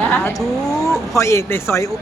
สาธุพ่อเอกได้สอยอุ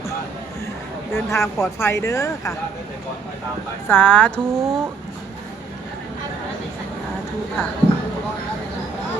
เดินทางปลอดภัยเด้อค่ะ สาธุสาธุค่ะโอ้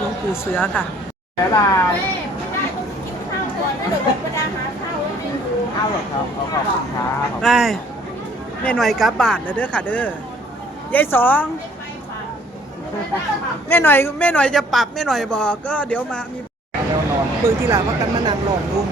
หลวงปู่เสือค่ะแล้วเราเอาหรอครับเขาขอบคุณครับไปแม่หน่อยกลับบ้านแล้วเด้อค่ะเด้อยายสองแม่หน่อยแม่หน่อยจะปรับแม่หน่อยบอกก็เดี๋ยวมามี เร็วนอนเบิ่งที่หลังว่ากันมานั่งหลอกลุง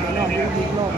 เดี๋ยวน้องลุงยิงหลอก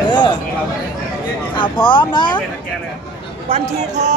เอออ่าพร้อมนะวันทูคอ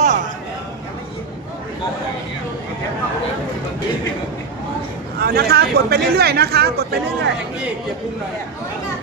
เอานะคะ กดไปเรื่อยๆนะคะ กดไปเรื่อยๆ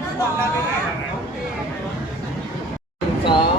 สอง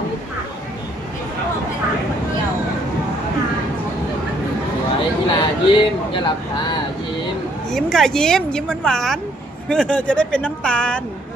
สวยอีหลายิ้มอย่าหลับตายิ้มยิ้มค่ะยิ้ม ยิ้มหวานๆ จะได้เป็นน้ำตาลโอ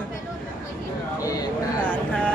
เคหวานค่ะ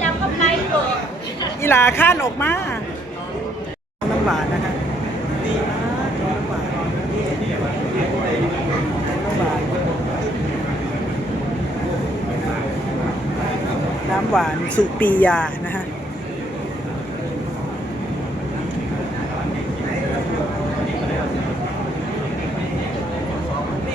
แล้วก็ไปเถอะอีหลาข้านออกมาน้ำหวานนะคะดีมากน้ำหวานน้ำหวาน น้ำหวานสุปียานะคะ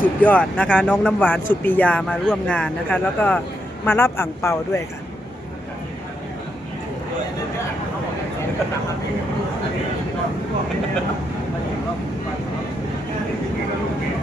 สุดยอดนะคะ น้องน้ำหวานสุปียามาร่วมงานนะคะ แล้วก็มารับอ่างเปาด้วยค่ะ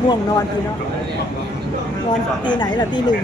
ง่วงนอนทีเนาะ นอนตีไหนล่ะตีหนึ่ง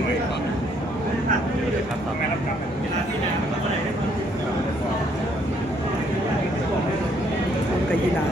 กับยีรา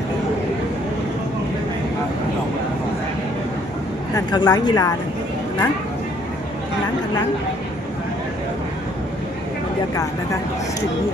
นั่นข้างล้างยีรานะนะข้างล้างข้างล้างบรรยากาศนะคะสิ่งนี้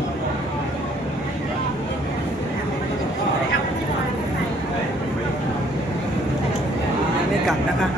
ไม่กลับนะคะ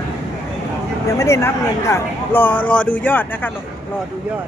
ยังไม่ได้นับเงินค่ะ รอรอดูยอดนะคะรอรอดูยอด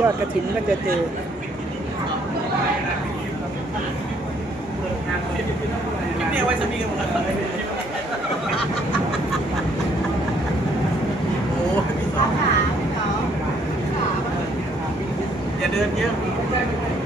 ยอดกระถินก็จะเจอเนี่ยไว้จะมีกันหมดโอ้พี่สองอย่าเดินเยอะ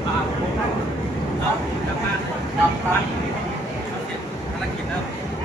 เอากลับบ้านกลับบ้านภารกิจแล้ว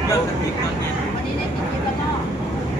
เริ่มสติก่อนเนี่ย วันนี้ได้กินกินแล้วก็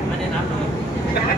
ไม่ได้นับเลย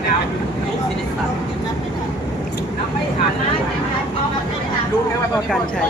น้ำลูกศิษย์สัตว์น้ำไม่ทันรู้ไหมว่าต ก็อนนี้การใช้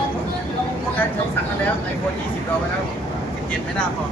พวกการใช้สั่งมาแล้วไอโฟน20เราไปแล้ว17ไม่น่าพอ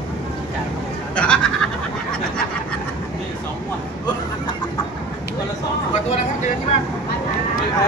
นี่สองหมวดตัวละสองตัวตัวนะครับเจอที่บ้าน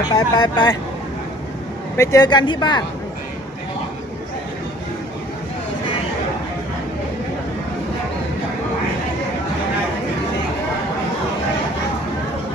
ไปไปไปไปไปเจอกันที่บ้าน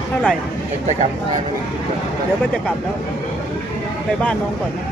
เท่าไหร่จะกลับ เดี๋ยวก็จะกลับแล้ว ไปบ้านน้องก่อนนะ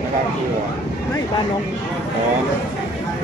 ไม่ได้คิวอะไม่บ้านน้องอ๋อ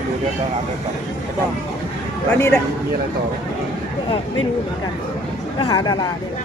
ดูเดี๋ยวต้องรับไปก่อนบอกแล้วนี่แหละมีอะไรต่อไหมเออไม่รู้เหมือนกันก็หาดาราเนี่ยแหละ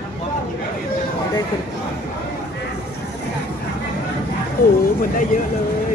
ได้คนโอ้โหเหมือนได้เยอะเลย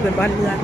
เพื่อนบ้านเมือง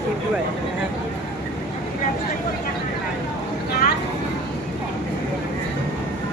คลิปด้วยนะครับ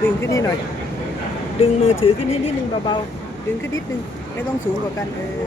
ดึงขึ้นนี่หน่อย ดึงมือถือขึ้นนิดนิดนึงเบาๆ ดึงขึ้นนิดนึง ไม่ต้องสูงกว่ากันเออ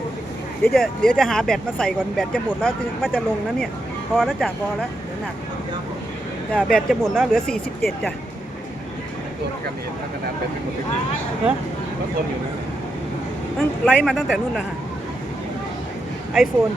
เดี๋ยวจะเดี๋ยวจะหาแบตมาใส่ก่อนแบตจะหมดแล้วถึงว่าจะลงนะเนี่ย พอแล้วจ้ะพอแล้วเดี๋ยวหนักจ้ะแบตจะหมดแล้วเหลือ 47จ้ะตัวกันเห็นขนาดเป็นเป็นหมดเลยฮะก็คนอยู่นะตั้งไลฟ์มาตั้งแต่นู่นแล้วค่ะ ไอโฟน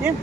เนี่ย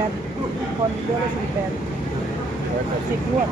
48คนเดือนละ48ร้อยแปดสิบ10งวด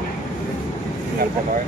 พันกว่าร้อย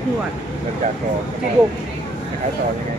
10งวดมันจากต่อ16ขายต่อยังไง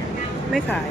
ไม่ขาย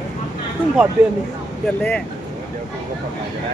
เพิ่งผ่อนเดือนหนึงเดือนแรกเดี๋ยวกูก็ประมาณจะได้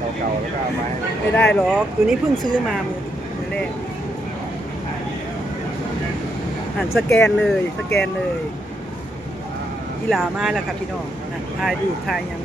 ต่อเก่าๆแล้วก็เอามาให้ไม่ได้หรอกตัวนี้เพิ่งซื้อมามือมือแรกอ่านสแกนเลยสแกนเลยกีฬามาแล้วครับพี่น้องนะทายดูทายหยัง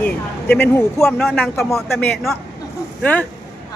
นี่จะเป็นหูคว่ำเนาะนางตะเหมาะตะเมะเนาะเนอะ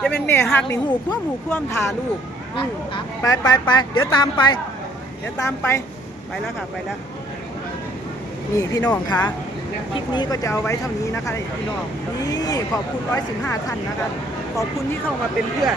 จะเป็นแม่หักนี่หูคว่ำหูคว่ำถาลูกอืมไปไปไปเดี๋ยวตามไป เดี๋ยวตามไปไปแล้วค่ะไปแล้วนี่พี่น้องคะคลิปนี้ก็จะเอาไว้เท่านี้นะคะพี่น้องนี่ขอบคุณ 115 ท่านนะคะ ขอบคุณที่เข้ามาเป็นเพื่อน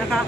นะคะ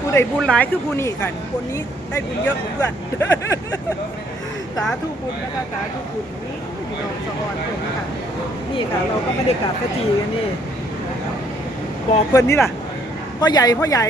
ผู้ใดบุญหลายคือผู้นี้ค่ะคนนี้ได้บุญเยอะกว่าเพื่อน สาธุบุญนะคะสาธุบุญ น้องสะออนเพื่อนนะคะนี่ค่ะ เราก็ไม่ได้กลับสักทีกันนี่บอกเพื่อนนี่ล่ะพ่อใหญ่พ่อใหญ่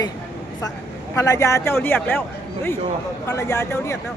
สะภรรยาเจ้าเรียกแล้วเฮ้ยภรรยาเจ้าเรียกแล้ว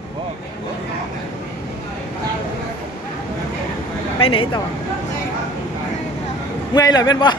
ไปไหนต่อเมื่อยเหรอเป็นบ่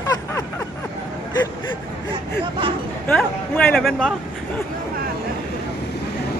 ฮะเมื่อยเหรอเป็นบ่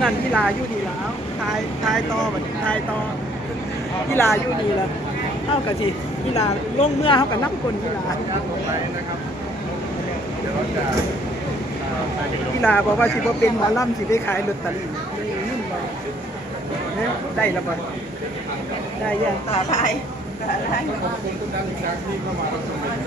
นั่นกีฬาอยู่ดีแล้วทายทายต่อบัดนี้ทายต่อ กีฬาอยู่ดีแล้วเท่ากับที่กีฬาลงเมื่อเท่ากับนับคนกีฬาไปนะครับเดี๋ยวเราจะกีฬาบอกว่าสิบ่เป็นหมอลำสิไปขายลอตเตอรี่ได้ยินบ่เนี่ยได้แล้วบ่ได้ยังตาไทย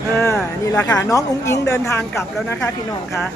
เออนี่แหละค่ะ น้องอุ้งอิงเดินทางกลับแล้วนะคะ พี่น้องคะ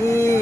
นี่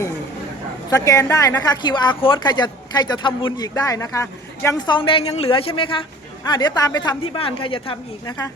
สแกนได้นะคะ QR code ใครจะใครจะทำบุญอีกได้นะคะ ยังซองแดงยังเหลือใช่ไหมคะ อ่าเดี๋ยวตามไปทำที่บ้านใครจะทำอีกนะคะ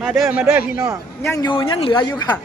มาเด้อมาเด้อพี่น้องยังอยู่ยังเหลืออยู่ค่ะ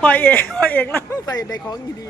พอเอกพอเอกแล้วใส่ในของดีดี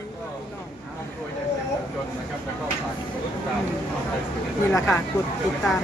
นี่แหละค่ะ กดติดตาม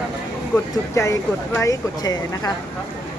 กดถูกใจกดไลค์กดแชร์นะคะ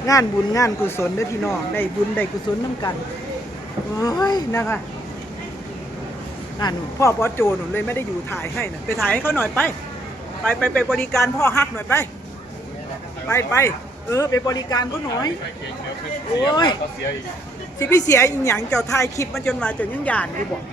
งานบุญงานกุศลเด้อพี่น้องได้บุญได้กุศลน้ำกันโอ้ยนะคะอ่าหนูพ่อป๊อโจหนูเลยไม่ได้อยู่ถ่ายให้นะไปถ่ายให้เขาหน่อยไป ไปไปไปบริการพ่อฮักหน่อยไป ไปไปเออไปบริการเขาหน่อย โอ้ยก็เสียอีกสิพี่เสียอีหยังเจ้าถ่ายคลิปมาจนมาจนยังหยานเลยบอก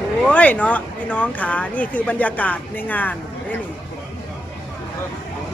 โอ้ยเนาะพี่น้องขานี่คือบรรยากาศในงานเด้นี่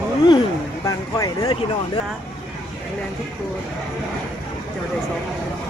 อืมบางค่อยเด้อพี่น้องเด้อแข็งแรงทุกคนเจ้าได้สอง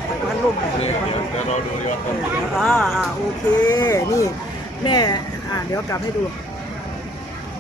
ไปพันลุ่มไปพันลุ่มเดี๋ยวเราดูดีกว่าเออเดี๋ยวอ่าอ่าโอเคนี่ แม่อ่าเดี๋ยวกลับให้ดู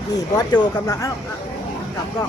นี่บอสโจกำลังเอ้ากลับก็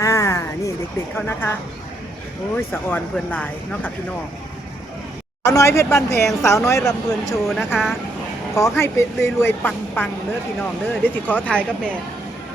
อ่า นี่เด็กๆเขานะคะ โอ้ยสะออนเพลินหลายเนาะค่ะพี่น้องสาวน้อยเพชรบ้านแพง สาวน้อยรำเพลินโชว์นะคะ ขอให้เป็นรวยๆปังๆเด้อพี่น้องเด้อเดี๋ยวสิขอถ่ายกับแม่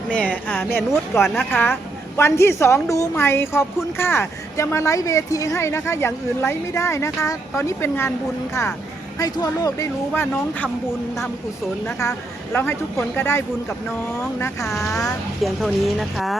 แม่อ่าแม่นุชก่อนนะคะ วันที่สองดูใหม่ขอบคุณค่ะ จะมาไลฟ์เวทีให้นะคะ อย่างอื่นไลฟ์ไม่ได้นะคะ ตอนนี้เป็นงานบุญค่ะ ให้ทั่วโลกได้รู้ว่าน้องทำบุญทำกุศลนะคะ แล้วให้ทุกคนก็ได้บุญกับน้องนะคะเพียงเท่านี้นะคะ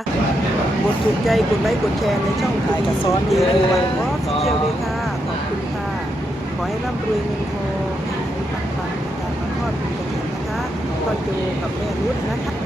กดถูกใจกดไลค์กดแชร์ในช่องขายกับซ้อนดีเลยวันออฟเจียวเลยค่ะ ขอบคุณค่ะ ขอให้ร่ำรวยเงินทองปังๆในการมาทอดบุญกระถิ่นนะคะพ่อโจกับแม่รุ่นุ